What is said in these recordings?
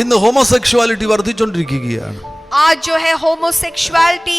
ഇന്ന് ഹോമോസെക്ഷുവാലിറ്റി വർദ്ധിച്ചുകൊണ്ടിരിക്കുകയാണ് आज जो है होमोसेक्सुअलिटी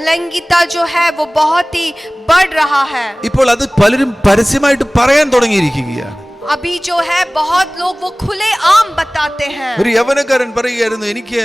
लैंगिकता जो है वो बहुत ही बढ़ रहा है ഇപ്പോൾ അത് പലരും പരസ്യമായിട്ട് പറയാൻ തുടങ്ങിയിരിക്കുകയാണ് अभी जो है बहुत लोग वो खुले आम बताते हैं ഒരു യവനക്കാരൻ പറയുകയായിരുന്നു എനിക്ക്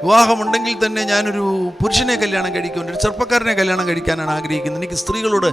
വിവാഹമുണ്ടെങ്കിൽ തന്നെ ഞാനൊരു പുരുഷനെ കല്യാണം കഴിക്കും ഒരു ചെറുപ്പക്കാരനെ കല്യാണം കഴിക്കാനാണ് ആഗ്രഹിക്കുന്നത് എനിക്ക് സ്ത്രീകളോട്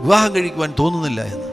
വിവാഹം കഴിക്കുവാൻ തോന്നുന്നില്ല എന്ന്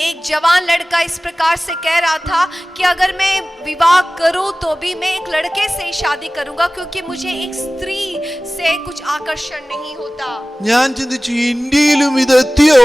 एक जवान लड़का इस प्रकार से कह रहा था कि अगर मैं विवाह करूं तो भी मैं एक लड़के से ही शादी करूंगा क्योंकि मुझे एक स्त्री से कुछ आकर्षण नहीं होता ഞാൻ ചിന്തിച്ചു ഇന്ത്യയിലും ഇത് എത്തിയോ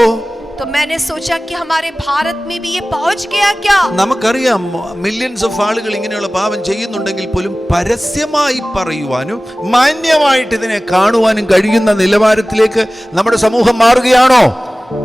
तो मैंने सोचा कि हमारे भारत में भी ये पहुंच गया क्या നമുക്കറിയാം മില്യൺസ് ഓഫ് ആളുകൾ ഇങ്ങനെയുള്ള പാപം ചെയ്യുന്നുണ്ടെങ്കിൽ പോലും പരസ്യമായി പറയുവാനും മാന്യമായിട്ട് ഇതിനെ കാണുവാനും കഴിയുന്ന നിലവാരത്തിലേക്ക് നമ്മുടെ സമൂഹം മാറുകയാണോ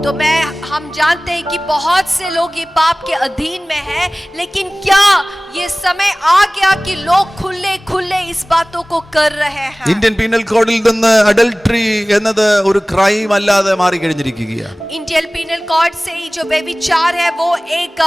तो मैं हम जानते हैं कि बहुत से लोग ये पाप के अधीन में हैं लेकिन क्या ये समय आ गया कि लोग खुले खुले इस बातों को कर रहे हैं ഇന്ത്യൻ പീനൽ കോഡിൽ നിന്ന് അഡൽട്ടറി എന്നത് ഒരു ക്രൈം അല്ലാതെ മാറിക്കഴിഞ്ഞിരിക്കുകയാണ് इंडियन पिनल कोड से ही जो व्यभिचार है वो एक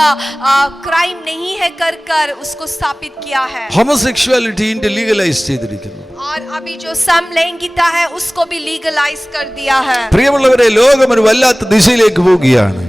क्राइम नहीं है कर कर उसको स्थापित किया है ഹോമോസെക്ഷുവാലിറ്റി ഇന്ത്യ ലീഗലൈസ് ചെയ്തിരിക്കുന്നു और अभी जो समलैंगिकता है उसको भी लीगलाइज कर दिया है പ്രിയമുള്ളവരെ ലോകം ഒരു വല്ലാത്ത ദിശയിലേക്ക് പോവുകയാണ്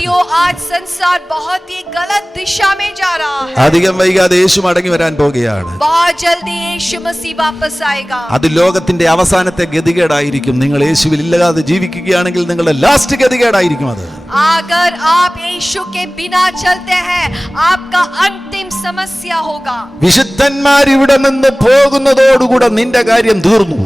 मेरे प्रियो आज संसार बहुत ही गलत दिशा में जा रहा है അധികം വൈകാതെ യേശു മടങ്ങി വരാൻ പോകുകയാണ് बहुत जल्दी यीशु मसीह वापस आएगा അത് ലോകത്തിന്റെ അവസാനത്തെ ഗതികേടായിരിക്കും നിങ്ങൾ യേശുവിൽ ഇല്ലാതെ ജീവിക്കുകയാണെങ്കിൽ നിങ്ങളുടെ ലാസ്റ്റ് ഗതികേടായിരിക്കും അത് अगर आप यीशु के बिना चलते हैं आपका अंतिम समस्या होगा വിശുദ്ധന്മാർ ഇവിടെ നിന്ന് പോകുന്നതോടുകൂടെ നിന്റെ കാര്യം തീർന്നു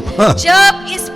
ഹ. जब इस पृथ्वी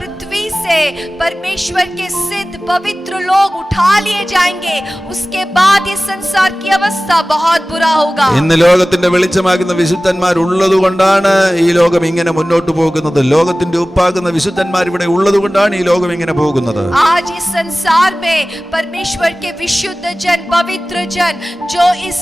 से परमेश्वर के सिद्ध पवित्र लोग उठा लिए जाएंगे उसके बाद ये संसार की अवस्था बहुत बुरा होगा ഇന്ന് ലോകത്തിന്റെ വെളിച്ചമാകുന്ന വിശുദ്ധന്മാർ ഉള്ളത് കൊണ്ടാണ് ഈ ലോകം ഇങ്ങനെ മുന്നോട്ട് പോകുന്നത് ലോകത്തിന്റെ ഉപ്പാകുന്ന വിശുദ്ധന്മാർ ഇവിടെ ഉള്ളത് കൊണ്ടാണ് ഈ ലോകം ഇങ്ങനെ പോകുന്നത് आज इस संसार में परमेश्वर के विशुद्ध जन पवित्र जन जो इस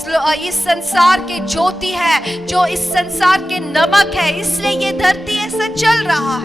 इस संसार के ज्योति है जो इस संसार के नमक है इसलिए ये धरती ऐसा चल रहा है